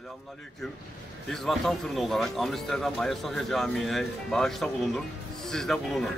Selamünaleyküm. Biz Vatan Fırını olarak Amsterdam Ayasofya Camii'ne bağışta bulunduk. Siz de bulunun.